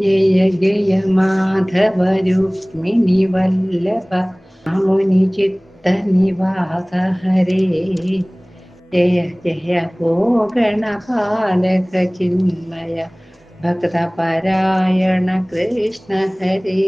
ജയ ജയ മാധവ രുക്മിണി വല്ലഭ മുനി ചിത്ത നിവാസ ഹരേ ജയ ജയ ഗോഗണപാലക ചിന്മയ ഭക്തപരായണ കൃഷ്ണ ഹരേ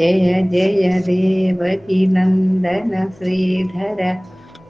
ജയ ജയ ദേവകി നന്ദന ശ്രീധര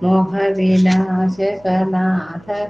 മോഹവിനാശകനാഥ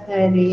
ഹരേ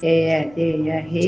ജയ ജയ ഹേ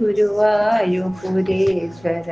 ഗുരുവായൂപുരേശ്വര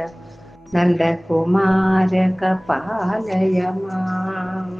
നന്ദകുമാരക പാലയമാം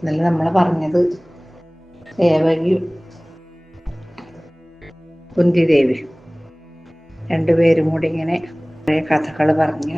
ഇന്നലെ നമ്മൾ പറഞ്ഞത് ദേവകി കുന്തിദേവി. രണ്ടുപേരും കൂടി ഇങ്ങനെ കഥകൾ പറഞ്ഞ്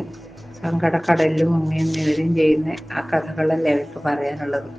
സങ്കടക്കടലിൽ മുങ്ങി നിവരും ചെയ്യുന്ന ആ കഥകളല്ലേ അവർക്ക് പറയാനുള്ളത്.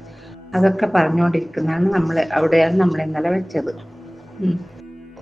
അതൊക്കെ പറഞ്ഞുകൊണ്ടിരിക്കുന്നതാണ് നമ്മൾ അവിടെയാണ് നമ്മൾ ഇന്നലെ വെച്ചത്.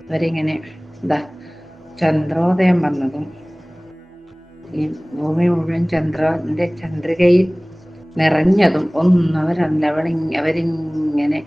അവരിങ്ങനെ എന്താ ചന്ദ്രോദയം വന്നതും ഈ ഭൂമി മുഴുവൻ ചന്ദ്രന്റെ ചന്ദ്രികയിൽ നിറഞ്ഞതും ഒന്നും അവരല്ല അവളി അവരിങ്ങനെ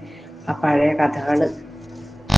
ആ പഴയ കഥകൾ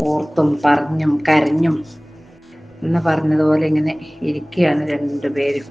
ഓർത്തും പറഞ്ഞും കരഞ്ഞും എന്ന് പറഞ്ഞതുപോലെ ഇങ്ങനെ ഇരിക്കുകയാണ് രണ്ടുപേരും.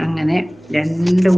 അങ്ങനെ രണ്ട്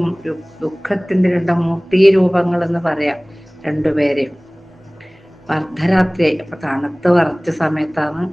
ദുഃഖത്തിന്റെ രണ്ട് മൂർത്തി രൂപങ്ങൾ എന്ന് പറയാം രണ്ടുപേരെയും. അർദ്ധരാത്രി അപ്പൊ തണുത്ത് വറച്ച സമയത്താണ്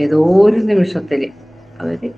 ഏതോ ഒരു നിമിഷത്തിൽ അവർ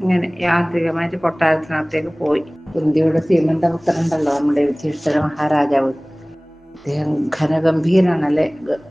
ഇങ്ങനെ യാന്ത്രികമായിട്ട് കൊട്ടാരത്തിനകത്തേക്ക് പോയി. കുന്തിയുടെ സീമന്തപുത്രനുണ്ടല്ലോ നമ്മുടെ യുധിഷ്ഠിര മഹാരാജാവ്. അദ്ദേഹം ഘനഗംഭീരാണ്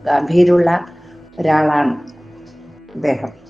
ഗംഭീരുള്ള ഒരാളാണ് അദ്ദേഹം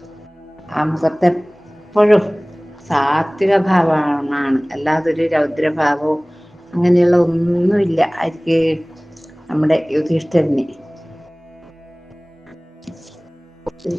ആ മുഖത്ത് എപ്പോഴും സാത്വിക ഭാവമാണ് അല്ലാതെ ഒരു രൗദ്രഭാവോ അങ്ങനെയുള്ള ഒന്നുമില്ല. ആയിരിക്കും നമ്മുടെ യുധിഷ്ഠിരന്.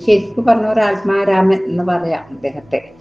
ശരിക്കും പറഞ്ഞ ഒരു ആത്മാരാമൻ എന്ന് പറയാം അദ്ദേഹത്തെ.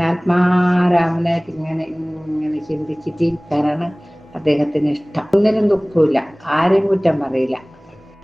ആത്മാരാമനായിട്ട് ഇങ്ങനെ ഇങ്ങനെ ചിന്തിച്ചിട്ടിരിക്കാനാണ് അദ്ദേഹത്തിന് ഇഷ്ടം. ഒന്നിനും ദുഃഖമില്ല ആരെയും കുറ്റം പറയില്ല.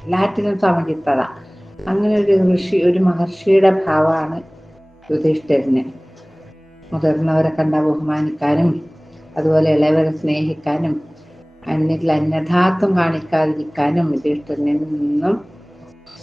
എല്ലാറ്റിനും സമചിത്തത. അങ്ങനെ ഒരു ഋഷി ഒരു മഹർഷിയുടെ ഭാവമാണ് യുധിഷ്ഠിരന്. മുതിർന്നവരെ കണ്ട ബഹുമാനിക്കാനും അതുപോലെ ഇളയവരെ സ്നേഹിക്കാനും അന്യത്തിൽ അന്യഥാത്വം കാണിക്കാതിരിക്കാനും യുധിഷ്ഠിരനിൽ നിന്നും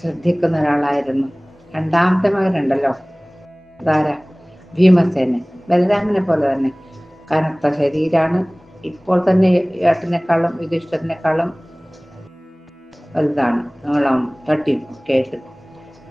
ശ്രദ്ധിക്കുന്ന ഒരാളായിരുന്നു. രണ്ടാമത്തെ മകനുണ്ടല്ലോ. അതാരാ? ഭീമസേന ബലരാമനെ പോലെ തന്നെ. കനത്ത ശരീരാണ്. ഇപ്പോൾ തന്നെ ഏട്ടനേക്കാളും യുധിഷ്ഠിരനേക്കാളും വലുതാണ്. നീളം തട്ടിയും ഒക്കെ ആയിട്ട്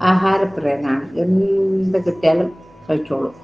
ആഹാരപ്രിയനാണ്. എന്ത് കിട്ടിയാലും കഴിച്ചോളൂ.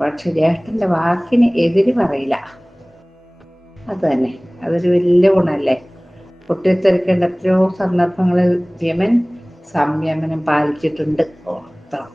പക്ഷെ ജ്യേഷ്ഠന്റെ വാക്കിന് എതിര് പറയില്ല. അത് തന്നെ. അതൊരു വലിയ ഗുണല്ലേ പൊട്ടിത്തെറിക്കേണ്ട എത്രയോ സന്ദർഭങ്ങളിൽ ഭീമൻ സംയമനം പാലിച്ചിട്ടുണ്ട്.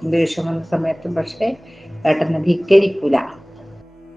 ദേഷ്യം വന്ന സമയത്തും പക്ഷേ ഏട്ടനെ ധിക്കരിക്കൂല.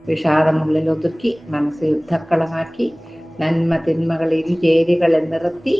വിഷാദമുള്ളിൽ ഒതുക്കി മനസ്സ് യുദ്ധക്കളമാക്കി നന്മ തിന്മകൾ ഇരുചേരികളെ നിർത്തി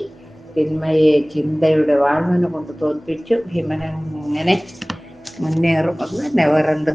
തിന്മയെ ചിന്തയുടെ വാഴ്വന കൊണ്ട് തോൽപ്പിച്ചു. ഭീമനങ്ങനെ മുന്നേറും അത് തന്നെ വേറെന്ത്?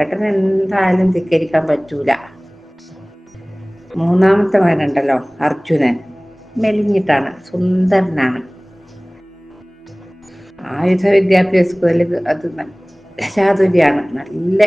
ഏട്ടൻ എന്തായാലും ധിക്കരിക്കാൻ പറ്റൂല. മൂന്നാമത്തെ മകനുണ്ടല്ലോ അർജുനൻ. മെലിഞ്ഞിട്ടാണ് സുന്ദരനാണ്. ആയുധ വിദ്യാഭ്യാസ സ്കൂളിൽ അത് ചാതുര്യാണ് നല്ല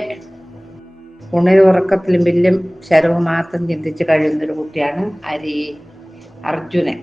ഉണരും ഉറക്കത്തിലും വില്ലും ശരവും മാത്രം ചിന്തിച്ച് കഴിയുന്നൊരു കുട്ടിയാണ് അരി അർജുനൻ.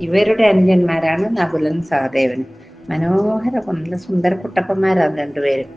ഇവരുടെ അനുജന്മാരാണ് നകുലൻ സഹദേവൻ. മനോഹര നല്ല സുന്ദര കുട്ടപ്പന്മാരാണ് രണ്ടുപേരും.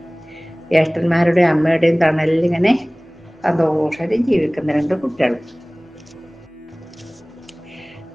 ജ്യേഷ്ഠന്മാരുടെയും അമ്മയുടെയും തണലിൽ ഇങ്ങനെ സന്തോഷമായിട്ട് ജീവിക്കുന്ന രണ്ട് കുട്ടികൾ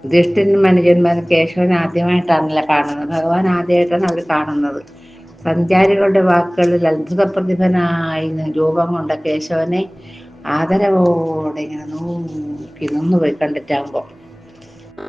യുധിഷ്ഠിരനും മനുജന്മാരും കേശവൻ ആദ്യമായിട്ടാണല്ലോ കാണുന്നത്. ഭഗവാൻ ആദ്യമായിട്ടാണ് അവർ കാണുന്നത്. സഞ്ചാരികളുടെ വാക്കുകളിൽ അത്ഭുത പ്രതിഭനായി രൂപം കൊണ്ട കേശവനെ ആദരവോടെ ഇങ്ങനെ നോക്കി നിന്നുപോയി കണ്ടിട്ടാകുമ്പോ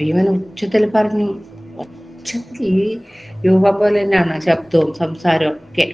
ഭീമൻ ഉച്ചത്തിൽ പറഞ്ഞു ഉച്ചത്തിൽ ഈ രൂപം പോലെ തന്നെയാണ് ശബ്ദവും സംസാരവും ഒക്കെ.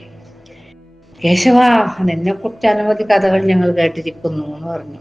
കേശവ നിന്നെ കുറിച്ച് അനവധി കഥകൾ ഞങ്ങൾ കേട്ടിരിക്കുന്നു എന്ന് പറഞ്ഞു.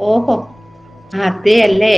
ഓഹോ അതേ അല്ലേ?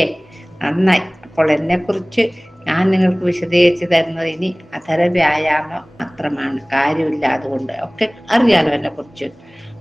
നന്നായി. അപ്പോൾ എന്നെ കുറിച്ച് ഞാൻ നിങ്ങൾക്ക് വിശദീകരിച്ച് തരുന്നത് ഇനി അധര വ്യായാമം മാത്രമാണ്. കാര്യമില്ല അതുകൊണ്ട് ഒക്കെ അറിയാലോ എന്നെ കുറിച്ച്.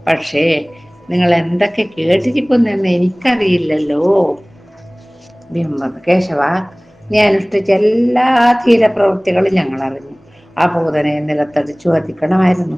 പക്ഷേ നിങ്ങൾ എന്തൊക്കെ കേട്ടിരിക്കുന്നെന്ന് എനിക്കറിയില്ലല്ലോ. ബിംബം കേശവ നീ അനുഷ്ഠിച്ച എല്ലാ ധീരപ്രവൃത്തികളും ഞങ്ങൾ അറിഞ്ഞു ആ ഭൂതനെ നിലത്തടിച്ചു വധിക്കണമായിരുന്നു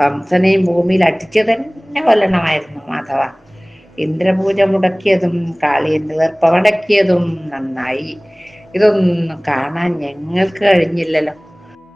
കംസനെയും ഭൂമിയിൽ അടിച്ചു തന്നെ കൊല്ലണമായിരുന്നു മാധവ. ഇന്ദ്രപൂജ മുടക്കിയതും കാളിയന്റെ ദർപ്പമടക്കിയതും നന്നായി. ഇതൊന്നും കാണാൻ ഞങ്ങൾക്ക് കഴിഞ്ഞില്ലല്ലോ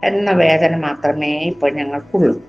എന്ന വേദന മാത്രമേ ഇപ്പോൾ ഞങ്ങൾക്കുള്ളൂ.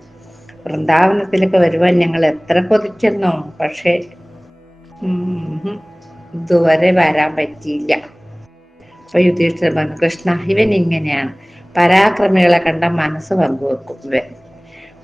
വൃന്ദാവനത്തിലേക്ക് വരുവാൻ ഞങ്ങൾ എത്ര കൊതിച്ചെന്നോ പക്ഷേ ഇതുവരെ വരാൻ പറ്റിയില്ല. അപ്പൊ യുധിഷ്ഠിര പറഞ്ഞു ഇവൻ ഇങ്ങനെയാണ്. പരാക്രമികളെ കണ്ട മനസ്സ് പങ്കുവെക്കും ഇവൻ.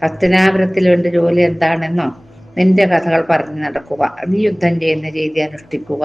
ഹസ്തനാപുരത്തിലുണ്ട് ജോലി എന്താണെന്നോ നിന്റെ കഥകൾ പറഞ്ഞു നടക്കുക. നീ യുദ്ധം ചെയ്യുന്ന രീതി അനുഷ്ഠിക്കുക.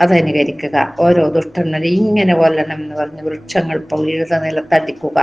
അതനുകരിക്കുക. ഓരോ ദുഷ്ടന്മാരെ ഇങ്ങനെ കൊല്ലണം എന്ന് പറഞ്ഞ് വൃക്ഷങ്ങൾ പൊഴിയുന്ന നിലത്തടിക്കുക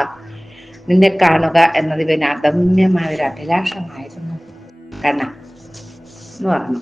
നിന്നെ കാണുക എന്നത് ഇവന് അദമ്യമായ ഒരു അഭിലാഷമായിരുന്നു. കണ്ണ എന്ന് പറഞ്ഞു.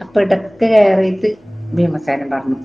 അപ്പൊ ഇടയ്ക്ക് കയറിയിട്ട് ഭീമസേനൻ പറഞ്ഞു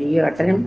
ഈ ഏട്ടനും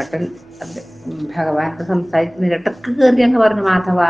ഏട്ടൻ ഭഗവാനോട് സംസാരിക്കുന്ന ഇടയ്ക്ക് കയറി അങ്ങ് പറഞ്ഞു മാധവ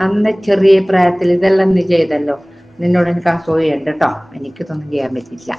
നന്ന ചെറിയ പ്രായത്തിൽ ഇതെല്ലാം നീ ചെയ്തല്ലോ. നിന്നോട് എനിക്ക് അസൂയുണ്ട് കേട്ടോ എനിക്കിതൊന്നും ചെയ്യാൻ പറ്റില്ല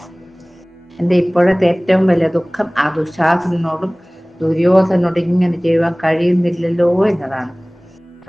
എന്റെ ഇപ്പോഴത്തെ ഏറ്റവും വലിയ ദുഃഖം ആ ദുശാസനോടും ദുര്യോധനോട് ഇങ്ങനെ ചെയ്യുവാൻ കഴിയുന്നില്ലല്ലോ എന്നതാണ്.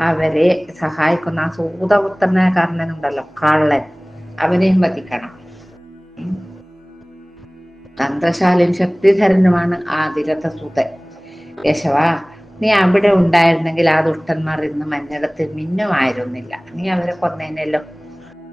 അവരെ സഹായിക്കുന്ന ആ സൂതപുത്രനെ കർണനുണ്ടല്ലോ കള്ളൻ. അവനെയും വധിക്കണം. തന്ത്രശാലയും ശക്തിധരനുമാണ് ആ സൂതൻ. യശവ നീ അവിടെ ഉണ്ടായിരുന്നെങ്കിൽ ആ ദുഷ്ടന്മാർ ഇന്ന് മഞ്ഞടത്ത് മിന്നുമായിരുന്നില്ല. നീ അവരെ കൊന്നേനല്ലോ.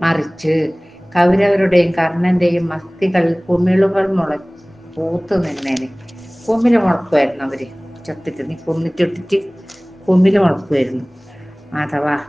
മറിച്ച് കൗരവരുടെയും കർണന്റെയും മസ്തികൾ കുമിളുകൾ മുള പൂത്തു നിന്നേനെ. കുമിൽ മുളക്കുമായിരുന്നു അവർ. ചത്തിട്ട് നീ കൊന്നിട്ടിട്ടിട്ട് കുമിൽ മുളക്കുമായിരുന്നു. അഥവാ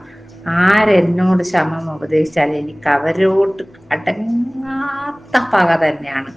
ആരെന്നോട് ശമം ഉപദേശിച്ചാൽ എനിക്ക് അവരോട് അടങ്ങാത്ത പക തന്നെയാണ്.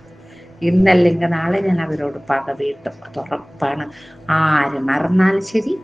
ഇന്നല്ലെങ്കിൽ നാളെ ഞാൻ അവരോട് പക വീട്ടും. അത് ഉറപ്പാണ്. ആര് മറന്നാലും ശരി.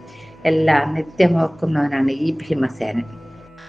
എല്ലാം നിത്യമോർക്കുന്നവനാണ് ഈ ഭീമസേനൻ.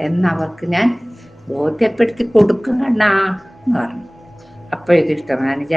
എന്നവർക്ക് ഞാൻ ബോധ്യപ്പെടുത്തി കൊടുക്കും കണ്ണാ എന്ന് പറഞ്ഞു. അപ്പൊ യുധിഷ്ഠിരനുജ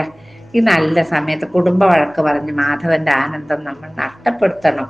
ഈ നല്ല സമയത്ത് കുടുംബ വഴക്ക് പറഞ്ഞ് മാധവന്റെ ആനന്ദം നമ്മൾ നഷ്ടപ്പെടുത്തണം.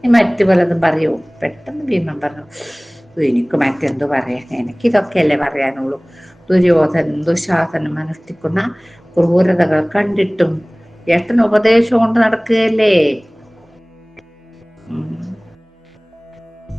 നീ മറ്റു പലതും പറയൂ. പെട്ടെന്ന് ഭീമൻ പറഞ്ഞു എനിക്ക് മറ്റെന്തു പറയാൻ? എനിക്കിതൊക്കെയല്ലേ പറയാനുള്ളൂ. ദുര്യോധനും ദുശാസനും അനുഷ്ഠിക്കുന്ന ക്രൂരതകൾ കണ്ടിട്ടും ഏട്ടൻ ഉപദേശം കൊണ്ട് നടക്കുകയല്ലേ?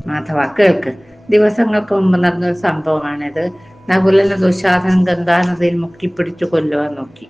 മാധവ കേൾക്ക്. ദിവസങ്ങൾക്ക് മുമ്പ് നടന്നൊരു സംഭവമാണിത്. നകുലന ദുശാസനം ഗംഗാനദിയിൽ മുക്കിപ്പിടിച്ചു കൊല്ലുവാൻ നോക്കി.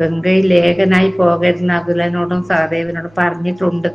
ഗംഗയിൽ ലേഖനായി പോകരുത് നകുലനോടും സഹദേവനോടും പറഞ്ഞിട്ടുണ്ട്.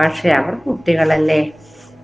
പക്ഷെ അവർ കുട്ടികളല്ലേ?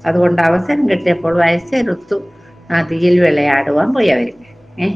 അതുകൊണ്ട് അവസരം കിട്ടിയപ്പോൾ വയസ്സെരുത്തു നദിയിൽ വിളയാടുവാൻ പോയി അവർ. ഏ?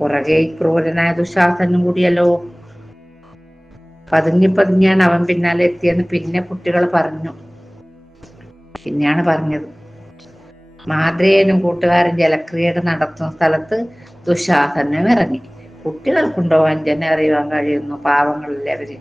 പുറകെ ക്രൂരനായ ദുശാസനും കൂടിയല്ലോ. പതുങ്ങി പതുങ്ങിയാണ് അവൻ പിന്നാലെ എത്തിയെന്ന് പിന്നെ കുട്ടികൾ പറഞ്ഞു. പിന്നെയാണ് പറഞ്ഞത്. മാദ്രേനും കൂട്ടുകാരൻ ജലക്രിയയുടെ നടത്തുന്ന സ്ഥലത്ത് ദുശാസനം ഇറങ്ങി. കുട്ടികൾക്കുണ്ടോ അഞ്ചനെ അറിയുവാൻ കഴിയുന്നു പാവങ്ങളിലെ അവർ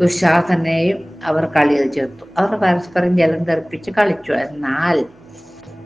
ദുശാസനെയും അവർ കളിയിൽ ചേർത്തു. അവർ പരസ്പരം ജലം തെറിപ്പിച്ച് കളിച്ചു. എന്നാൽ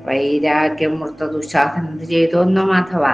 വൈരാഗ്യം മുർത്ത ദുശാസനം എന്ത് ചെയ്തു എന്നോ മാധവ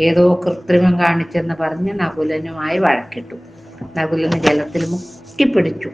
ഏതോ കൃത്രിമം കാണിച്ചെന്ന് പറഞ്ഞ് നകുലനുമായി വഴക്കിട്ടു. നകുലന് ജലത്തിൽ മുക്കിപ്പിടിച്ചു.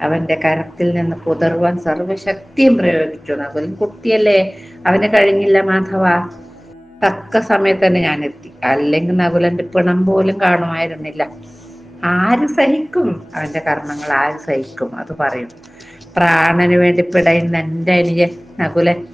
അവന്റെ കരത്തിൽ നിന്ന് പുതറുവാൻ സർവശക്തിയും പ്രയോഗിച്ചു നകുലൻ കുട്ടിയല്ലേ? അവന് കഴിഞ്ഞില്ല മാധവ. തക്ക സമയത്ത് തന്നെ ഞാൻ എത്തി. അല്ലെങ്കിൽ നകുലന്റെ പിണം പോലും കാണുമായിരുന്നില്ല. ആര് സഹിക്കും? അവന്റെ കർമ്മങ്ങൾ ആര് സഹിക്കും? അത് പറയും. പ്രാണന് വേണ്ടി പിടയുന്ന എന്റെ അനുജൻ നകുലൻ.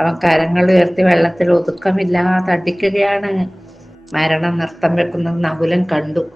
അവൻ കരങ്ങൾ ഉയർത്തി വെള്ളത്തിൽ ഒതുക്കമില്ലാതെ അടിക്കുകയാണ്. മരണം നൃത്തം വെക്കുന്നത് നകുലൻ കണ്ടു.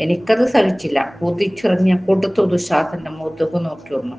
എനിക്കത് സഹിച്ചില്ല. കൂത്തിച്ചിറങ്ങിയ കൊടുത്തു ദുശാസന്റെ മുഖത്തൊക്കെ നോക്കി വന്നു.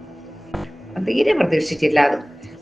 തീരെ പ്രതീക്ഷിച്ചില്ല അത്.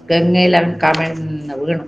ഗംഗയിൽ അവൻ കമിഴ്ന്ന് വീണു.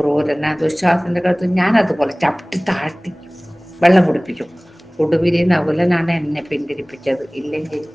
ക്രൂരന ദുശാസന്റെ കഴുത്ത് ഞാൻ അതുപോലെ ചവിട്ടി താഴ്ത്തി വെള്ളം കുടിപ്പിക്കും. ഒടുവിരി നകുലനാണ് എന്നെ പിന്തിരിപ്പിച്ചത്. ഇല്ലെങ്കിൽ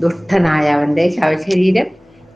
ദുഷ്ടനായ അവന്റെ ശവശരീരം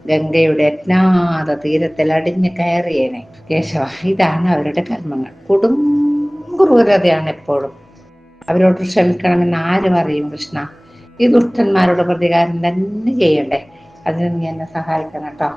ഗംഗയുടെ അജ്ഞാത തീരത്തിൽ അടിഞ്ഞു കയറിയേനെ. കേശവ ഇതാണ് അവരുടെ കർമ്മങ്ങൾ. കൊടും ക്രൂരതയാണ് എപ്പോഴും. അവരോട് ക്ഷമിക്കണമെന്ന് ആരും അറിയും കൃഷ്ണ. ഈ ദുഷ്ടന്മാരുടെ പ്രതികാരം തന്നെ ചെയ്യണ്ടേ? അതിന് നീ എന്നെ സഹായിക്കണം കേട്ടോ.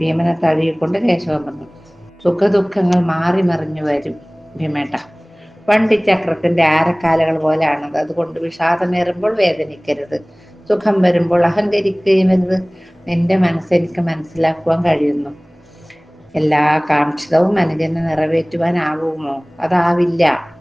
ഭീമനെ തഴുകിക്കൊണ്ട് കേശവൻ പറഞ്ഞു സുഖദുഃഖങ്ങൾ മാറി മറിഞ്ഞു വരും ഭീമേട്ട. വണ്ടിച്ചക്രത്തിന്റെ ആരക്കാലകൾ പോലെയാണത്. അതുകൊണ്ട് വിഷാദമേറുമ്പോൾ വേദനിക്കരുത്. സുഖം വരുമ്പോൾ അഹങ്കരിക്കുകയും വരുത്. നിന്റെ മനസ്സെനിക്ക് മനസ്സിലാക്കുവാൻ കഴിയുന്നു. എല്ലാ കാക്ഷിതവും അനുജനെ നിറവേറ്റുവാനാവുമോ? അതാവില്ല.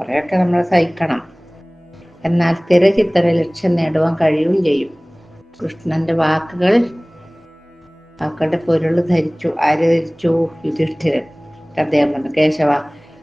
കുറെയൊക്കെ നമ്മൾ സഹിക്കണം. എന്നാൽ സ്ഥിരചിത്തര ലക്ഷ്യം നേടുവാൻ കഴിയും ചെയ്യും. കൃഷ്ണന്റെ വാക്കുകൾ വാക്കുകളുടെ പൊരുൾ ധരിച്ചു ആര് ധരിച്ചു? യുധിഷ്ഠിരൻ. അദ്ദേഹം കേശവ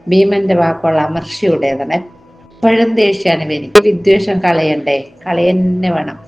ഭീമന്റെ വാക്കുകൾ അമർഷയുടേതാണ് എപ്പോഴും ദേഷ്യാണ് എനിക്ക് വിദ്വേഷം കളയണ്ടേ? കളയന്നെ വേണം.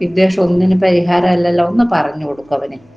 വിദ്വേഷം ഒന്നിന് പരിഹാരമല്ലല്ലോ ഒന്ന് പറഞ്ഞു കൊടുക്കും അവന്.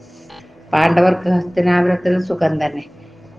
പാണ്ഡവർക്ക് ഹസ്തനാപുരത്തിൽ സുഖം തന്നെ.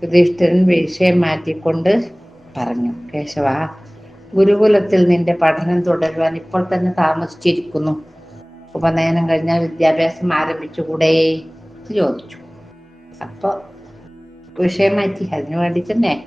യുധിഷ്ഠിരൻ വിഷയം മാറ്റിക്കൊണ്ട് പറഞ്ഞു കേശവ ഗുരുകുലത്തിൽ നിന്റെ പഠനം തുടരുവാൻ ഇപ്പോൾ തന്നെ താമസിച്ചിരിക്കുന്നു. ഉപനയനം കഴിഞ്ഞാൽ വിദ്യാഭ്യാസം ആരംഭിച്ചുകൂടെ? ചോദിച്ചു. അപ്പൊ വിഷയം മാറ്റി. അതിനു വേണ്ടി തന്നെ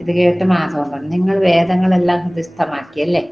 ഇത് കേട്ട് മാധവൻ പറഞ്ഞു നിങ്ങൾ വേദങ്ങളെല്ലാം ഹൃദയസ്ഥമാക്കിയല്ലേ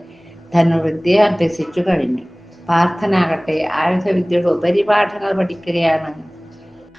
ധനുവിദ്യ അഭ്യസിച്ചു കഴിഞ്ഞു. പാർത്ഥനാകട്ടെ ആയുധവിദ്യയുടെ ഉപരിപാഠങ്ങൾ പഠിക്കുകയാണ്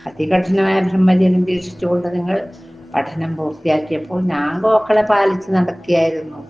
അതികഠിനമായ ബ്രഹ്മചര്യം വീക്ഷിച്ചുകൊണ്ട് നിങ്ങൾ പഠനം പൂർത്തിയാക്കിയപ്പോൾ ഞാൻ ഗോക്കളെ പാലിച്ച് നടക്കുകയായിരുന്നു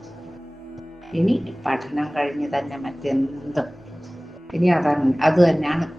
ഇനി പഠനം കഴിഞ്ഞ് തന്നെ മറ്റെന്തും. ഇനി അതാണ് അത് തന്നെയാണ്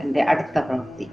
എന്റെ അടുത്ത പ്രവൃത്തി.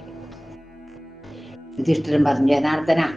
യുധിഷ്ഠിരൻ പറഞ്ഞു ജനാർദ്ദന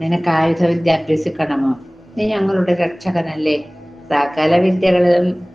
നിനക്ക് ആയുധ വിദ്യ അഭ്യസിക്കണമോ? നീ ഞങ്ങളുടെ രക്ഷകനല്ലേ. സകല വിദ്യകളിലും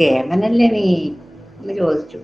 കേമനല്ലേ നീ? എന്ന് ചോദിച്ചു.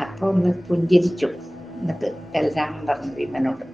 അപ്പൊ ഒന്ന് പുഞ്ചിരിച്ചു. എന്നിട്ട് ബലരാമൻ പറഞ്ഞു ഭീമനോട്.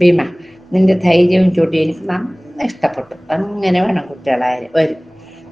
ഭീമ നിന്റെ ധൈര്യവും ചൂട്ടി എനിക്ക് നന്ന ഇഷ്ടപ്പെട്ടു. അങ്ങനെ വേണം കുട്ടികളായാലും വരും.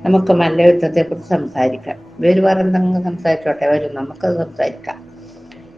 നമുക്ക് മല്ലയുദ്ധത്തെക്കുറിച്ച് സംസാരിക്കാം. ഇവർ വേറെന്തെങ്കിലും സംസാരിച്ചോട്ടെ? വരും. നമുക്കത് സംസാരിക്കാം.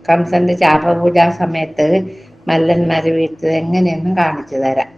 കംസന്റെ ചാപപൂജ സമയത്ത് മല്ലന്മാരെ വീഴ്ത്തത് എങ്ങനെയെന്നും കാണിച്ചു തരാം.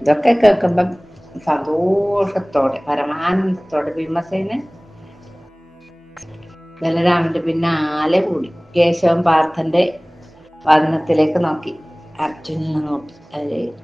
ഇതൊക്കെ കേൾക്കുമ്പം സന്തോഷത്തോടെ പരമാനന്ദത്തോടെ ഭീമസേനൻ ബലരാമന്റെ പിന്നാലെ കൂടി. കേശവൻ പാർത്ഥന്റെ വദനത്തിലേക്ക് നോക്കി. അർജുനനെ നോക്കി. അത്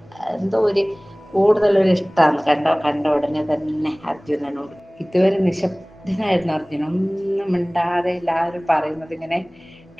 എന്തോ ഒരു കൂടുതലൊരു ഇഷ്ടമാണ് കണ്ട കണ്ട ഉടനെ തന്നെ അർജുനനോട്. ഇതുവരെ നിശബ്ദനായിരുന്നു അർജുനൻ ഒന്നും മിണ്ടാതെ എല്ലാവരും പറയുന്നത് ഇങ്ങനെ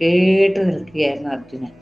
കേട്ട് നിൽക്കുകയായിരുന്നു അർജുനൻ.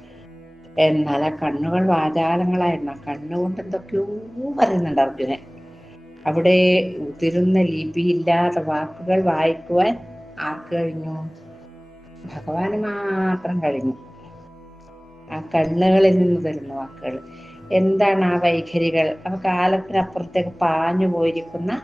എന്നാൽ ആ കണ്ണുകൾ വാചാലങ്ങളായിരുന്നു ആ കണ്ണുകൊണ്ട് എന്തൊക്കെയോ പറയുന്നുണ്ട് അർജുനൻ. അവിടെ ഉതിരുന്ന ലിപിയില്ലാത്ത വാക്കുകൾ വായിക്കുവാൻ ആർക്ക് കഴിഞ്ഞു ഭഗവാന് മാത്രം കഴിഞ്ഞു. ആ കണ്ണുകളിൽ നിന്ന് തരുന്ന വാക്കുകൾ. എന്താണ് ആ വൈഖരികൾ? അവ കാലത്തിനപ്പുറത്തേക്ക് പാഞ്ഞു പോയിരിക്കുന്ന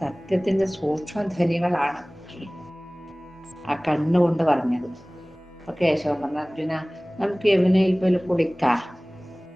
സത്യത്തിന്റെ സൂക്ഷ്മധ്വനികളാണ് ആ കണ്ണുകൊണ്ട് പറഞ്ഞത്. അപ്പൊ കേശവൻ പറഞ്ഞ അർജുന നമുക്ക് യമുനയിൽ പോലും കുളിക്കാ.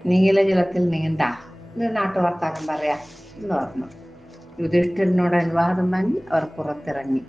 നീലജലത്തിൽ നീന്താ. ഇത് നാട്ടുവർത്താനം പറയാ എന്ന് പറഞ്ഞു. യുധിഷ്ഠിരനോട് അനുവാദം വാങ്ങി അവർ പുറത്തിറങ്ങി.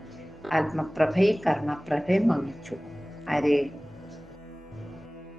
ആത്മപ്രഭയും കർമ്മപ്രഭയെ വഹിച്ചു ആരെ?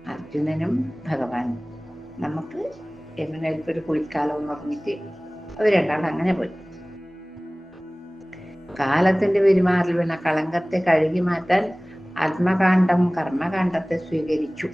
അർജുനനും ഭഗവാനും. നമുക്ക് യമുനയിൽ ഒരു കുളിക്കാലം എന്ന് പറഞ്ഞിട്ട് അവർ രണ്ടാളും അങ്ങനെ പോയി. കാലത്തിന്റെ പെരുമാറിൽ വീണ കളങ്കത്തെ കഴുകി മാറ്റാൻ ആത്മകാന്ഡം കർമ്മകാന്ഡത്തെ സ്വീകരിച്ചു.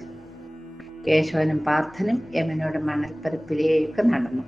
കേശവനും പാർത്ഥനും യമനോട് മണൽപ്പരപ്പിലേക്ക് നടന്നു.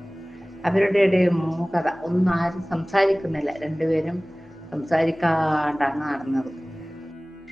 അവരുടെ ഇടയിൽ മൂകത. ഒന്നും ആരും സംസാരിക്കുന്നില്ല. രണ്ടുപേരും സംസാരിക്കാണ്ടാണ് നടന്നത്.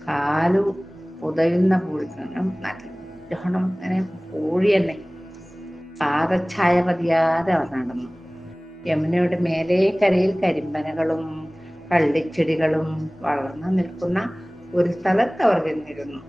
കാലു പുതയുന്ന പൂഴിക്കണം നല്ലോണം ഇങ്ങനെ പൂഴി തന്നെ. പാദഛായ പതിയാതെ അവർ നടന്നു. യമുനയുടെ മേലേ കരയിൽ കരിമ്പനകളും കള്ളിച്ചെടികളും വളർന്നു നിൽക്കുന്ന ഒരു സ്ഥലത്ത് അവർ ചെന്നിരുന്നു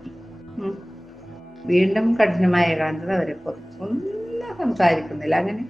വീണ്ടും കഠിനമായ ഏകാന്തത അവരെ ഒന്നും സംസാരിക്കുന്നില്ല. അങ്ങനെ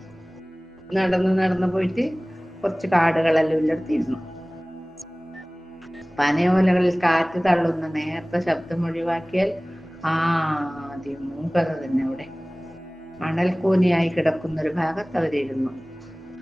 നടന്ന് നടന്നു പോയിട്ട് കുറച്ച് കാടുകളെല്ലാം ഉള്ളിടത്തിരുന്നു പനയോലകളിൽ കാറ്റ് തള്ളുന്ന നേർത്ത ശബ്ദം ഒഴിവാക്കിയാൽ ആദ്യം മൂകത തന്നെ അവിടെ. മണൽക്കൂനിയായി കിടക്കുന്ന ഒരു ഭാഗത്ത് അവരിരുന്നു.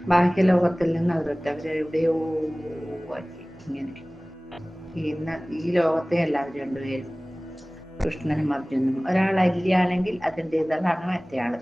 ബാഹ്യലോകത്തിൽ നിന്ന് അവരൊറ്റ അവരെവിടെയോ ഇങ്ങനെ. ഇന്ന് ഈ ലോകത്തെ എല്ലാവരും രണ്ടുപേരും കൃഷ്ണനും അർജുനും ഒരാൾ അല്യാണെങ്കിൽ അതിന്റെതാണ് മറ്റേയാൾ.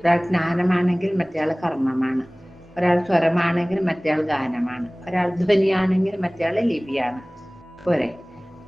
ഒരാൾ ജ്ഞാനമാണെങ്കിൽ മറ്റേയാൾ കർമ്മമാണ്. ഒരാൾ സ്വരമാണെങ്കിൽ മറ്റേയാൾ ഗാനമാണ്. ഒരാൾ ധ്വനിയാണെങ്കിൽ മറ്റേയാൾ ലിപിയാണ്. പോരെ.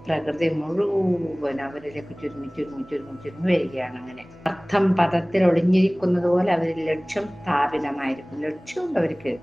പ്രകൃതി മുഴുവൻ അവരിലേക്ക് ചുരുങ്ങി ചുരുങ്ങി ചുരുങ്ങി ചുരുങ്ങി വരികയാണ് അങ്ങനെ. അർത്ഥം പദത്തിൽ ഒളിഞ്ഞിരിക്കുന്നത് പോലെ അവരിൽ ലക്ഷ്യം സ്ഥാപിതമായിരിക്കും. ലക്ഷ്യമുണ്ട് അവർക്ക്.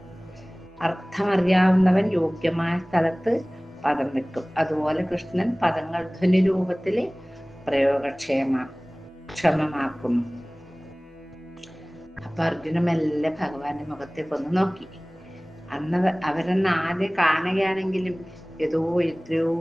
അർത്ഥമറിയാവുന്നവൻ യോഗ്യമായ സ്ഥലത്ത് പദം വെക്കും. അതുപോലെ കൃഷ്ണൻ പദങ്ങൾ ധ്വനി രൂപത്തിൽ പ്രയോഗക്ഷേമ ക്ഷമമാക്കുന്നു അപ്പൊ അർജുന മെല്ലെ ഭഗവാന്റെ മുഖത്തേക്ക് ഒന്ന് നോക്കി. അന്ന് അവരെന്ന് ആദ്യം കാണുകയാണെങ്കിലും ഏതോ എത്രയോ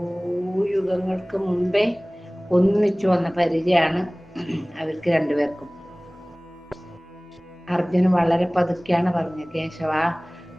യുഗങ്ങൾക്ക് മുമ്പേ ഒന്നിച്ചു വന്ന പരിചയമാണ് അവർക്ക് രണ്ടുപേർക്കും. അർജുന വളരെ പതുക്കെയാണ് പറഞ്ഞത് കേശവ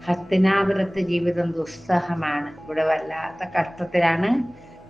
ഹസ്തിനാപുരത്തെ ജീവിതം ദുസ്സഹമാണ്. ഇവിടെ വല്ലാത്ത കഷ്ടത്തിലാണ്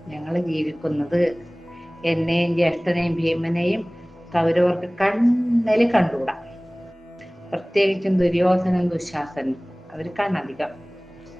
ഞങ്ങൾ ജീവിക്കുന്നത്. എന്നെയും ജ്യേഷ്ഠനെയും ഭീമനെയും കൗരവർക്ക് കണ്ണൽ കണ്ടൂടാ പ്രത്യേകിച്ചും ദുര്യോധനും ദുശാസനും അവർക്കാണ് അധികം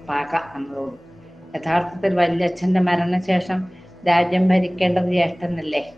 പാക നമ്മളോട് യഥാർത്ഥത്തിൽ വല്യച്ഛന്റെ മരണശേഷം രാജ്യം ഭരിക്കേണ്ടത് ജ്യേഷ്ഠനല്ലേ?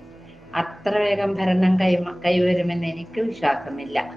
അത്ര വേഗം ഭരണം കൈ കൈവരുമെന്ന് എനിക്ക് വിശ്വാസമില്ല.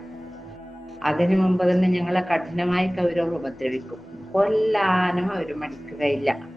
അതിനു മുമ്പ് തന്നെ ഞങ്ങളെ കഠിനമായി കൗരവർ ഉപദ്രവിക്കും. കൊല്ലാനും അവർ മടിക്കുകയില്ല.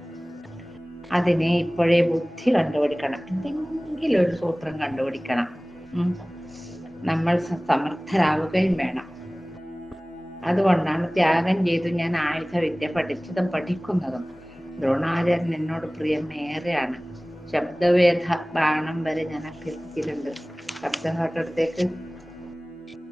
അതിനെ ഇപ്പോഴേ ബുദ്ധി കണ്ടുപിടിക്കണം. എന്തെങ്കിലും ഒരു സൂത്രം കണ്ടുപിടിക്കണം. നമ്മൾ സമർത്ഥരാവുകയും വേണം. അതുകൊണ്ടാണ് ത്യാഗം ചെയ്തു ഞാൻ ആയുധ വിദ്യ പഠിച്ചതും പഠിക്കുന്നതും. ദ്രോണാചാര്യൻ എന്നോട് പ്രിയമേറെയാണ് ശബ്ദവേദ ബാണം വരെ ഞാൻ അഭ്യർത്ഥിച്ചിട്ടുണ്ട്. ശബ്ദഘട്ടത്തേക്ക്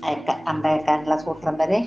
അയക്ക അമ്പയക്കാനുള്ള സൂത്രം വരെ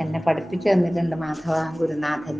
എന്നെ പഠിപ്പിച്ചു തന്നിട്ടുണ്ട് മാധവ ഗുരുനാഥൻ.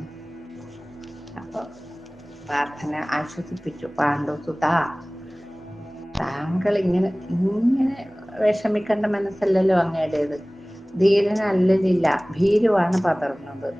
അപ്പൊ പ്രാർത്ഥന ആശ്വസിപ്പിച്ചു. പാണ്ഡു സുതാ താങ്കൾ ഇങ്ങനെ ഇങ്ങനെ വിഷമിക്കേണ്ട മനസ്സല്ലല്ലോ അങ്ങയുടേത്. ധീരനല്ലതില്ല ഭീരുവാണ് പതർന്നത്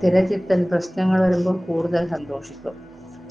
സ്ഥിരചിത്തൻ പ്രശ്നങ്ങൾ വരുമ്പോൾ കൂടുതൽ സന്തോഷിക്കും.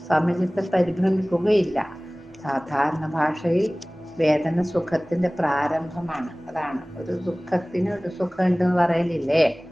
സമചിത്തൻ പരിഭ്രമിക്കുകയില്ല. സാധാരണ ഭാഷയിൽ വേദന സുഖത്തിന്റെ പ്രാരംഭമാണ്. അതാണ്. ഒരു ദുഃഖത്തിന് ഒരു സുഖം ഉണ്ടെന്ന് പറയലില്ലേ?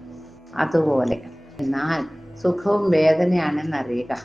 അതുപോലെ. എന്നാൽ സുഖവും വേദനയാണെന്നറിയുക.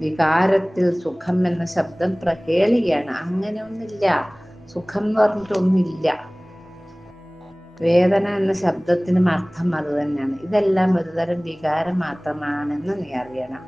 വികാരത്തിൽ സുഖം എന്ന ശബ്ദം പ്രകേളിയാണ്. അങ്ങനെ ഒന്നില്ല സുഖം എന്ന് പറഞ്ഞിട്ടൊന്നില്ല വേദന എന്ന ശബ്ദത്തിനും അർത്ഥം അത് തന്നെയാണ്. ഇതെല്ലാം ഒരുതരം വികാരം മാത്രമാണെന്ന് നീ അറിയണം.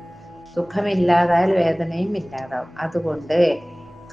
സുഖമില്ലാതായാൽ വേദനയും ഇല്ലാതാവും. അതുകൊണ്ട്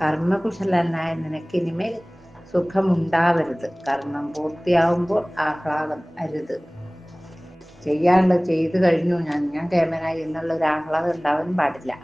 കർമ്മകുശലനായ നിനക്ക് ഇനിമേൽ സുഖമുണ്ടാവരുത്. കർമ്മം പൂർത്തിയാവുമ്പോൾ ആഹ്ലാദം അരുത്. ചെയ്യാനുള്ളത് ചെയ്തു കഴിഞ്ഞു. ഞാൻ ഞാൻ കേമനായി എന്നുള്ള ഒരു ആഹ്ലാദം ഉണ്ടാവാൻ പാടില്ല.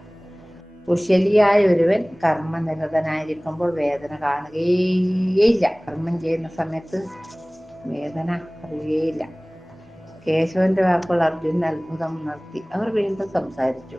കുശലിയായ ഒരുവൻ കർമ്മനിരതനായിരിക്കുമ്പോൾ വേദന കാണുകയേയില്ല കർമ്മം ചെയ്യുന്ന സമയത്ത് വേദന അറിയേയില്ല. കേശവന്റെ വാക്കുകൾ അർജുനൻ അത്ഭുതം നിർത്തി അവർ വീണ്ടും സംസാരിച്ചു.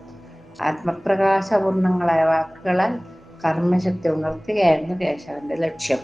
ആത്മപ്രകാശപൂർണങ്ങളായ വാക്കുകളാൽ കർമ്മശക്തി ഉണർത്തുകയായിരുന്നു കേശവന്റെ ലക്ഷ്യം.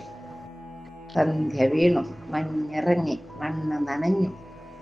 സന്ധ്യ വീണു മഞ്ഞിറങ്ങി മണ്ണ് നനഞ്ഞു.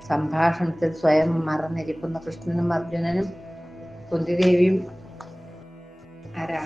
സംഭാഷണത്തിൽ സ്വയം മറന്നിരിക്കുന്ന കൃഷ്ണനും അർജുനനും കുന്തിദേവിയും ആരാ?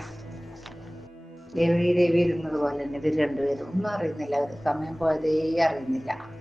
ദേവി ദേവി ഇരുന്നത് പോലെ തന്നെ ഇവർ രണ്ടുപേരും. ഒന്നും അറിയുന്നില്ല. അവർ സമയം പോയതേ അറിയുന്നില്ല.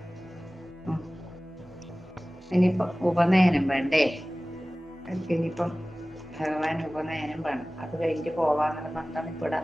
ഇനിയിപ്പം ഉപനയനം വേണ്ടേ? ഇനിയിപ്പം ഭഗവാൻ ഉപനയനം വേണം. അത് കഴിഞ്ഞിട്ട് പോവാന്നുള്ള ബന്ധം ഇവിടെ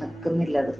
നിൽക്കുന്നില്ലത്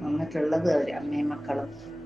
വന്നിട്ടുള്ളത് അവർ അമ്മയും മക്കളും.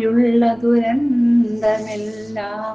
വരുന്നതായുള്ള ദുരന്തമെല്ലാം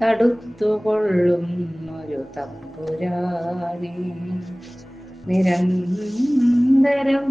തടുത്തുകൊള്ളുന്നൊരു തമ്പുരാണി നിരന്തരം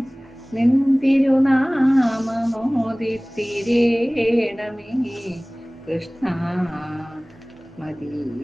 നിന്തിരുനാമോദിത്തിരേണമേ കൃഷ്ണ മദീയ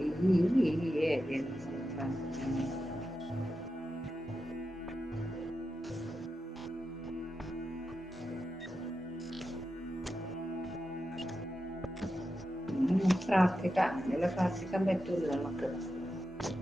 പ്രാർത്ഥിക്കാം. അങ്ങനെ പ്രാർത്ഥിക്കാൻ പറ്റുള്ളൂ നമുക്ക്.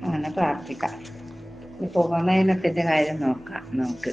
അങ്ങനെ പ്രാർത്ഥിക്കാം. ഇപ്പൊ ഉപനയനത്തിന്റെ കാര്യം നോക്കാം നമുക്ക്.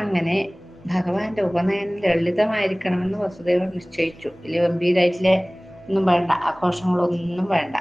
അങ്ങനെ ഭഗവാന്റെ ഉപനയനം ലളിതമായിരിക്കണമെന്ന് വസുദേവൻ നിശ്ചയിച്ചു. വലിയ ഗംഭീരായിട്ടില്ലേ? ഒന്നും വേണ്ട. ആഘോഷങ്ങളൊന്നും വേണ്ട.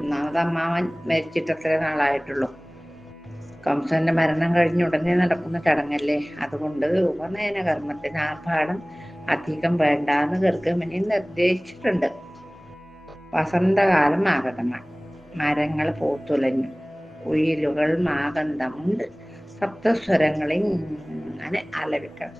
ഒന്നാമത് അമ്മാവൻ മരിച്ചിട്ട് അത്ര നാളായിട്ടുള്ളൂ. കംസന്റെ മരണം കഴിഞ്ഞ ഉടനെ നടക്കുന്ന ചടങ്ങല്ലേ? അതുകൊണ്ട് ഉപനയന കർമ്മത്തിന് ആർഭാടം അധികം വേണ്ടാന്ന് ഗർഗമനി നിർദ്ദേശിച്ചിട്ടുണ്ട്. വസന്തകാലം ആകതമാണ് മരങ്ങൾ പൂത്തുലഞ്ഞു. കുയിലുകൾ മാകന്തമുണ്ട് സപ്തസ്വരങ്ങളിൽ അങ്ങനെ ആലപിക്കണം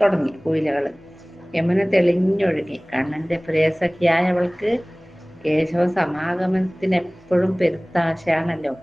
തുടങ്ങി കുയിലുകൾ യമുന തെളിഞ്ഞൊഴുകി. കണ്ണന്റെ പ്രിയസഖിയായവൾക്ക് കേശവ സമാഗമനത്തിന് എപ്പോഴും പെരുത്താശയാണല്ലോ.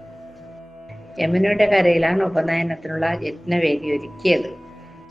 യമുനയുടെ കരയിലാണ് ഉപനയനത്തിനുള്ള യജ്ഞവേദി ഒരുക്കിയത്.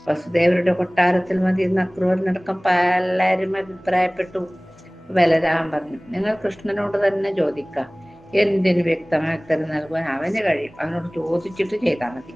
വസുദേവരുടെ കൊട്ടാരത്തിൽ മതി നക്രൂരിനടക്കം പലരും അഭിപ്രായപ്പെട്ടു. ബലരാമൻ പറഞ്ഞു നിങ്ങൾ കൃഷ്ണനോട് തന്നെ ചോദിക്കാം. എന്തിനു വ്യക്തമായ ഉത്തരം നൽകുവാൻ അവന് കഴിയും? അവനോട് ചോദിച്ചിട്ട് ചെയ്താൽ മതി.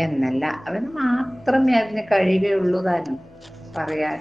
എന്നല്ല അവന് മാത്രമേ അതിന് കഴിയുകയുള്ളൂ താനും പറയാൻ.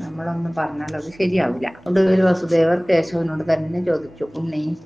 നമ്മളൊന്നും പറഞ്ഞാൽ അത് ശരിയാവില്ല. ഒടുവിൽ വസുദേവർ കേശവനോട് തന്നെ ചോദിച്ചു ഉണ്ണി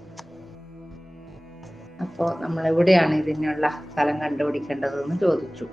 അപ്പോൾ നമ്മൾ എവിടെയാണ് ഇതിനുള്ള സ്ഥലം കണ്ടുപിടിക്കേണ്ടതെന്ന് ചോദിച്ചു.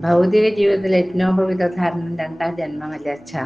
ഭൗതിക ജീവിതത്തിൽ യജ്ഞോപവിധ ധാരണം രണ്ടാം ജന്മമല്ല അച്ഛ?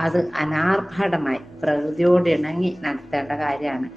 അത് അനാർഭാടമായി പ്രകൃതിയോട് ഇണങ്ങി നടത്തേണ്ട കാര്യമാണ്.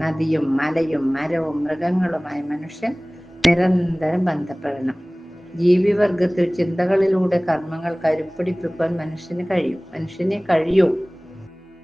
നദിയും മലയും മരവും മൃഗങ്ങളുമായി മനുഷ്യൻ നിരന്തരം ബന്ധപ്പെടണം. ജീവിവർഗത്തിൽ ചിന്തകളിലൂടെ കർമ്മങ്ങൾ കരുപ്പിടിപ്പിക്കാൻ മനുഷ്യന് കഴിയും. മനുഷ്യനെ കഴിയൂ.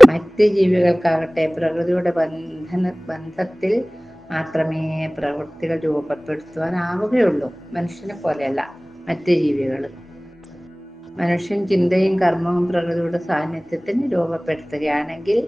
മറ്റ് ജീവികൾക്കാകട്ടെ പ്രകൃതിയുടെ ബന്ധന ബന്ധത്തിൽ മാത്രമേ പ്രവൃത്തികൾ രൂപപ്പെടുത്തുവാനാവുകയുള്ളൂ. മനുഷ്യനെ പോലെയല്ല മറ്റ് ജീവികൾ മനുഷ്യൻ ചിന്തയും കർമ്മവും പ്രകൃതിയുടെ സാന്നിധ്യത്തിന് രൂപപ്പെടുത്തുകയാണെങ്കിൽ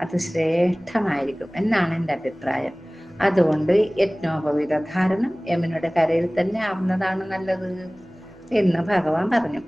അത് ശ്രേഷ്ഠമായിരിക്കും എന്നാണ് എന്റെ അഭിപ്രായം. അതുകൊണ്ട് യജ്ഞോപവിധ ധാരണം യമുനയുടെ കരയിൽ തന്നെ ആവുന്നതാണ് നല്ലത് എന്ന് ഭഗവാൻ പറഞ്ഞു.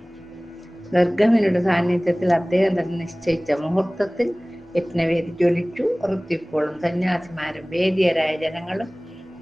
ഗർഗമിനുടെ സാന്നിധ്യത്തിൽ അദ്ദേഹം തന്നെ നിശ്ചയിച്ച മുഹൂർത്തത്തിൽ യജ്ഞവേദി ജ്വലിച്ചു ഋത്തിപ്പോഴും സന്യാസിമാരും വേദിയരായ ജനങ്ങളും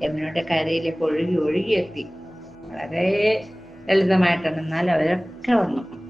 യമുനയുടെ കരയിലേക്ക് ഒഴുകി ഒഴുകിയെത്തി. വളരെ ലളിതമായിട്ടാണ് എന്നാൽ അവരൊക്കെ വന്നു.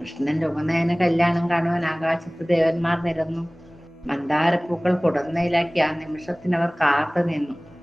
കൃഷ്ണന്റെ ഉപനയന കല്യാണം കാണുവാൻ ആകാശത്ത് ദേവന്മാർ നിരന്നു. മന്ദാരപ്പൂക്കൾ കുടന്നയിലാക്കി ആ നിമിഷത്തിന് അവർ കാത്തു നിന്നു.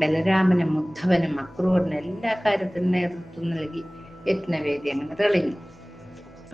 ബലരാമനും മുദ്ധവനും അക്രൂരനും എല്ലാ കാര്യത്തിനും നേതൃത്വം നൽകി യജ്ഞവേദി അങ്ങനെ തെളിഞ്ഞു.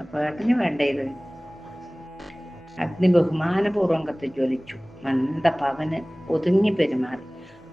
അപ്പൊ ഏട്ടന് വേണ്ട ഇത്? അഗ്നി ബഹുമാനപൂർവം കത്ത് ജ്വലിച്ചു മന്ദപവന് ഒതുങ്ങി പെരുമാറി.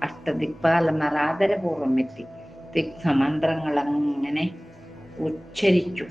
അഷ്ടദിക്പാലന്മാർ ആദരപൂർവം എത്തി. തിഗ്ധമന്ത്രങ്ങൾ അങ്ങനെ ഉച്ചരിച്ചു.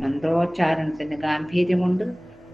മന്ത്രോച്ചാരണത്തിന് ഗാംഭീര്യമുണ്ട്.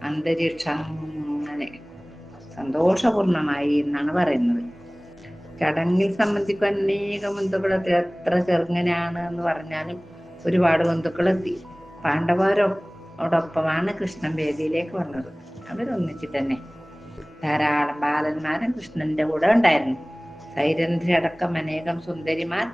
അന്തരീക്ഷം അങ്ങനെ സന്തോഷപൂർണമായി എന്നാണ് പറയുന്നത്. ചടങ്ങിൽ സംബന്ധിക്കാൻ അനേക ബന്ധുക്കൾ എത്ര ചെറുങ്ങനെയാണ് എന്ന് പറഞ്ഞാലും ഒരുപാട് ബന്ധുക്കൾ എത്തി പാണ്ഡവരോടൊപ്പമാണ് കൃഷ്ണൻ വേദിയിലേക്ക് വന്നത്. അവരൊന്നിച്ച് തന്നെ ധാരാളം ബാലന്മാരും കൃഷ്ണന്റെ കൂടെ ഉണ്ടായിരുന്നു. സൈരന്ധ്രി അടക്കം അനേകം സുന്ദരിമാർ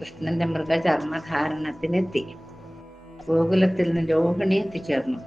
കൃഷ്ണന്റെ മൃഗചർമ്മധാരണത്തിനെത്തി. ഗോകുലത്തിൽ നിന്ന് രോഹിണി എത്തിച്ചേർന്നു.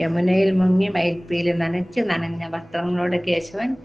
യമുനയിൽ മുങ്ങി മയിൽപ്പീൽ നനച്ച് നനഞ്ഞ വസ്ത്രങ്ങളോടെ കേശവൻ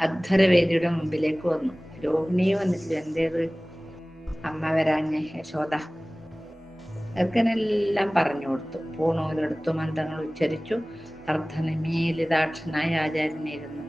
അധ്വരവേദിയുടെ മുമ്പിലേക്ക് വന്നു. രോഹിണി വന്നിട്ടില്ല എന്തേത് അമ്മ വരാഞ്ഞ യശോദ. അർക്കനെല്ലാം പറഞ്ഞു കൊടുത്തു. പൂണൂലെടുത്തു മന്ത്രങ്ങൾ ഉച്ചരിച്ചു. അർദ്ധനിമീലിതാക്ഷനായ ആചാര്യനിരുന്നു.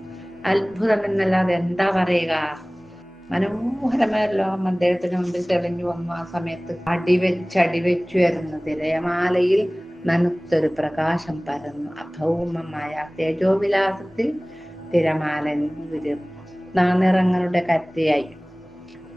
അത്ഭുതമെന്നല്ലാതെ എന്താ പറയുക? മനോഹരമായ ലോകം അദ്ദേഹത്തിന് മുമ്പിൽ തെളിഞ്ഞു വന്നു ആ സമയത്ത് അടിവെച്ച് അടിവെച്ചു വരുന്ന തിരയമാലയിൽ നനുത്തൊരു പ്രകാശം പരന്നു. അഭൗമമായ തേജോവിലാസത്തിൽ തിരമാല നാനിറങ്ങളുടെ കത്തിയായി.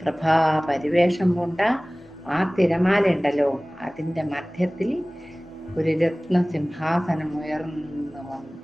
പ്രഭാ പരിവേഷം കൊണ്ട ആ തിരമാല ഉണ്ടല്ലോ അതിന്റെ മധ്യത്തിൽ ഒരു രത്ന സിംഹാസനം ഉയർന്നു വന്നു.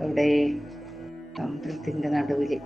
അവിടെ സമുദ്രത്തിന്റെ നടുവിൽ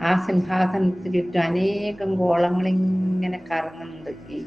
ആ സിംഹാസനത്തിന് ചുറ്റും അനേകം ഗോളങ്ങൾ ഇങ്ങനെ കറങ്ങുന്നുണ്ട് ഈ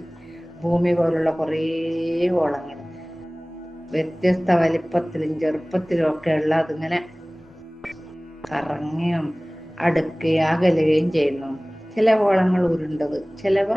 ഭൂമി പോലുള്ള കുറേ ഗോളങ്ങൾ. വ്യത്യസ്ത വലിപ്പത്തിലും ചെറുപ്പത്തിലും ഒക്കെ ഉള്ള അതിങ്ങനെ കറങ്ങുകയും അടുക്കുകയും അകലുകയും ചെയ്യുന്നു. ചില ഗോളങ്ങൾ ഉരുണ്ടത് ചിലവ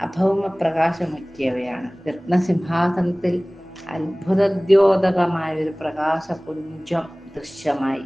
അഭൗമ പ്രകാശമുറ്റിയവയാണ് രത്നസിംഹാസനത്തിൽ അത്ഭുതദ്യോതകമായ ഒരു പ്രകാശപുഞ്ചം ദൃശ്യമായി.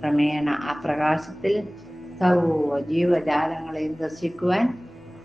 ക്രമേണ ആ പ്രകാശത്തിൽ സർവ ജീവജാലങ്ങളെയും ദർശിക്കുവാൻ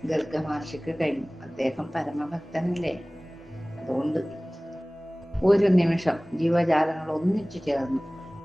ഗർഗമഹർഷിക്ക് കഴിഞ്ഞു അദ്ദേഹം പരമഭക്തനല്ലേ? അതുകൊണ്ട് ഒരു നിമിഷം ജീവജാലങ്ങൾ ഒന്നിച്ചു ചേർന്നു.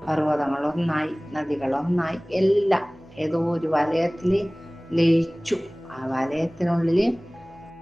പർവതങ്ങൾ ഒന്നായി നദികൾ ഒന്നായി എല്ലാം ഏതോ ഒരു വലയത്തിൽ ലയിച്ചു. ആ വലയത്തിനുള്ളിൽ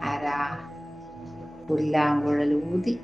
അരാ പുല്ലാങ്കുഴൽ ഊതി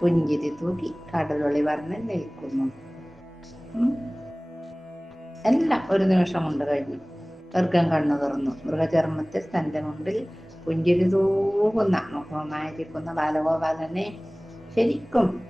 പുഞ്ചിരി തൂക്കി കടലൊളി പറഞ്ഞ് നിൽക്കുന്നു എല്ലാം ഒരു നിമിഷം കൊണ്ട് കഴിഞ്ഞു. ദീർഘം കണ്ണു തുറന്നു. മൃഗചർമ്മത്തിൽ തന്റെ മുമ്പിൽ പുഞ്ചിരി തൂകുന്ന മുഖമായിരിക്കുന്ന ബാലഗോപാലനെ ശരിക്കും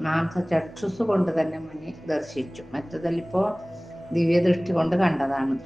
മാംസ ചക്ഷുസ് കൊണ്ട് തന്നെ മുന്നിൽ ദർശിച്ചു. മറ്റതിലിപ്പോ ദിവ്യദൃഷ്ടി കൊണ്ട് കണ്ടതാണ്.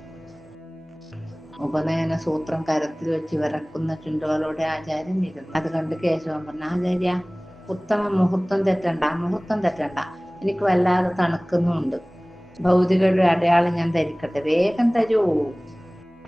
ഉപനയന സൂത്രം കരത്തിൽ വെച്ച് വിറക്കുന്ന ചുണ്ടുകളോടെ ആചാര്യൻ ഇരുന്നു. അത് കണ്ട് കേശവൻ പറഞ്ഞു ആചാര്യ ഉത്തമ മുഹൂർത്തം തെറ്റണ്ട മുഹൂർത്തം തെറ്റണ്ട. എനിക്ക് വല്ലാതെ തണുക്കുന്നുണ്ട് ഭൗതികയുടെ അടയാളം ഞാൻ ധരിക്കട്ടെ. വേഗം തരൂ.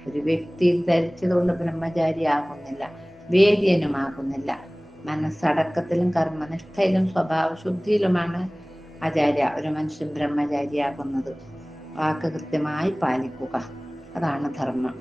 ഒരു വ്യക്തി ധരിച്ചതുകൊണ്ട് ബ്രഹ്മചാരി ആകുന്നില്ല വേദ്യനുമാകുന്നില്ല. മനസ്സടക്കത്തിലും കർമ്മനിഷ്ഠയിലും സ്വഭാവശുദ്ധിയിലുമാണ് ആചാര്യ. ഒരു മനുഷ്യൻ ബ്രഹ്മചാരിയാകുന്നത്. വാക്ക് കൃത്യമായി പാലിക്കുക. അതാണ് ധർമ്മം.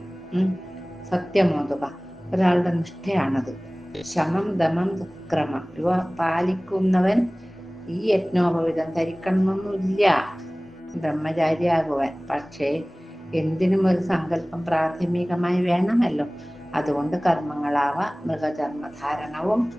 സത്യമോതുക. ഒരാളുടെ നിഷ്ഠയാണത്. ശമം ദമം ക്രമം ഇവ പാലിക്കുന്നവൻ ഈ യജ്ഞോപവിധം ധരിക്കണമെന്നൊന്നുമില്ല ബ്രഹ്മചാരിയാകുവാൻ. പക്ഷേ എന്തിനും ഒരു സങ്കല്പം പ്രാഥമികമായി വേണമല്ലോ. അതുകൊണ്ട് കർമ്മങ്ങളാവ മൃഗചർമ്മധാരണവും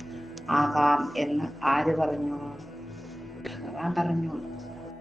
ആകാം എന്ന് ആര് പറഞ്ഞു? ഭഗവാൻ പറഞ്ഞു.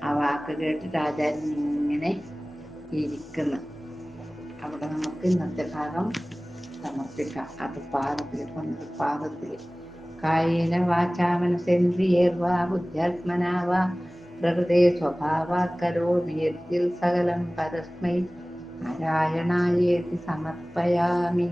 ആ വാക്ക് കേട്ട് ആചാര്യൻ ഇങ്ങനെ ഇരിക്കുന്നു. അവിടെ നമുക്ക് ഇന്നത്തെ ഭാഗം സമർപ്പിക്കാം. അത് പാദത്തിൽ കൊണ്ട് പാദത്തിൽ കായേന വാചാമനസേന്ദ്രിയേർവാ ബുദ്ധ്യാത്മനാവാ പ്രകൃതേ സ്വഭാവാത് കരോമി യദ്ദിൽ സകലം പരസ്മൈ നാരായണായേതി സമർപ്പയാമി.